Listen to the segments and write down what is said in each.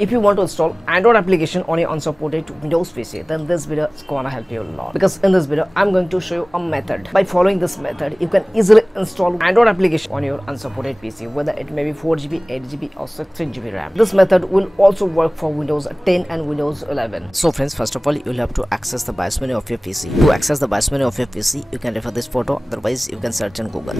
If you want to install Android application on your unsupported Windows PC, then this video is gonna help you a lot. Because in this video, I'm going to show you a method. By following this method, you can easily install Android application on your unsupported PC, whether it may be 4GB, 8GB or 16GB RAM. This method will also work for Windows 10 and Windows 11. So friends, first of all, you'll have to access the BIOS menu of your PC. To access the BIOS menu of your PC, you can refer this photo, otherwise you can search in Google.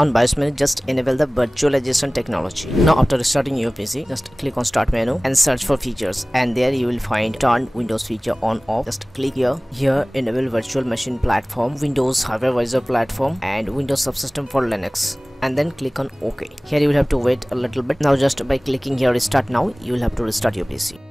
On BIOS menu, just enable the virtualization technology. Now after restarting your PC, just click on start menu and search for features. And there you will find turn windows feature on off. Just click here. Here enable virtual machine platform windows hypervisor platform and windows subsystem for linux. And then click on ok. Here you will have to wait a little bit. Now just by clicking here restart now you will have to restart your pc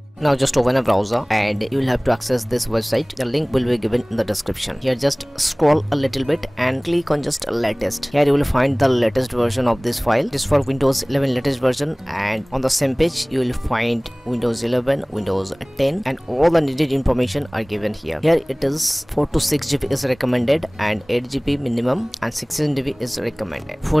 now just open a browser and you will have to access this website. The link will be given in the description. Here just scroll a little bit and click on just latest. Here you will find the latest version of this file. This for windows 11 latest version and on the same page you will find windows 11 windows 10 and all the needed information are given here. Here it is 4 to 6 gb is recommended and 8 gb minimum and 16 gb is recommended. 4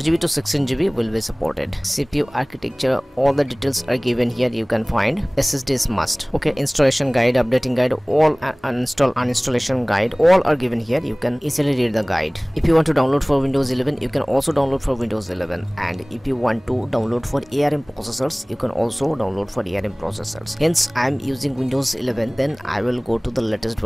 gb to 16 gb will be supported. Cpu architecture all the details are given here. You can find ssd is must. Okay installation guide updating guide all uninstall uninstallation guide all are given here. You can easily read the guide. If you want to download for windows 11 you can also download for windows 11 and if you want to download for arm processors you can also download for arm processors. Hence i am using windows 11 then i will go to the latest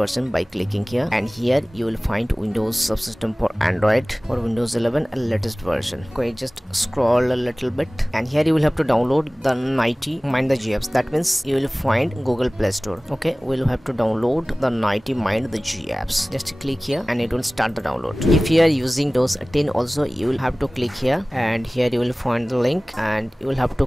version by clicking here. And here you will find windows subsystem for android for windows 11 and latest version. Okay just scroll a little bit. And here you will have to download the 90 mind the gapps that means you will find google play store. Okay we'll have to download the 90 mind the g apps. Just click here and it will start the download. If you are using those 10 also you will have to click here and here you will find the link and you will have to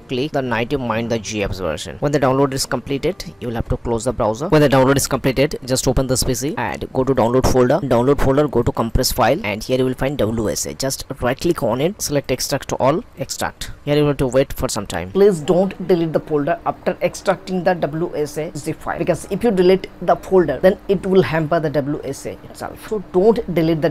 click the 90 mind the g apps version. When the download is completed you will have to close the browser. When the download is completed just open this pc and go to download folder. Download folder go to compress file and here you will find wsa just right click on it select extract to all extract. Here you have to wait for some time. Please don't delete the folder after extracting the wsa zip file because if you delete the folder then it will hamper the WSA itself. So don't delete the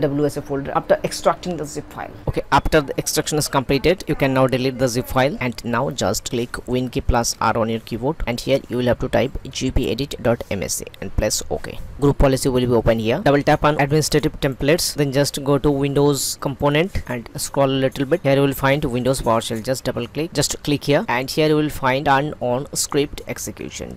WSA folder after extracting the zip file. Okay after the extraction is completed you can now delete the zip file and now just click win key plus R on your keyboard. And here you will have to type gpedit.msc and press ok. Group policy will be open here. Double tap on administrative templates then just go to windows component and scroll a little bit. Here you will find windows PowerShell. Just double click just click here. And here you will find turn on script execution.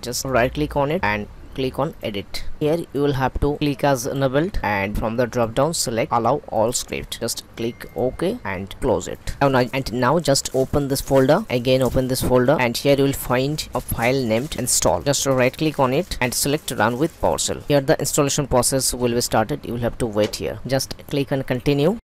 Just right click on it and click on edit. Here you will have to click as enabled and from the drop down select allow all script. Just click ok and close it. Now, and now just open this folder. Again open this folder and here you will find a file named install. Just right click on it and select run with PowerShell here the installation process will be started. You will have to wait here. Just click on continue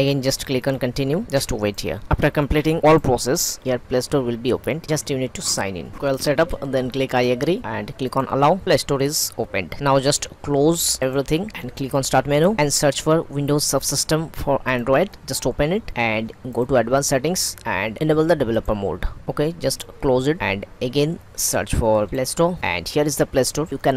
again just click on continue. Just to wait here. After completing all process your play store will be opened. Just you need to sign in. Well setup then click i agree and click on allow. Play store is opened. Now just close everything and click on start menu and search for windows subsystem for android. Just open it and go to advanced settings and enable the developer mode. Okay just close it and again search for play store. And here is the play store. You can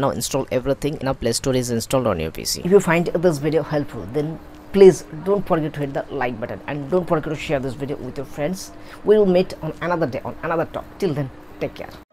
now install everything. Now play store is installed on your pc if you find this video helpful then please don't forget to hit the like button and don't forget to share this video with your friends. We will meet on another day on another talk. Till then take care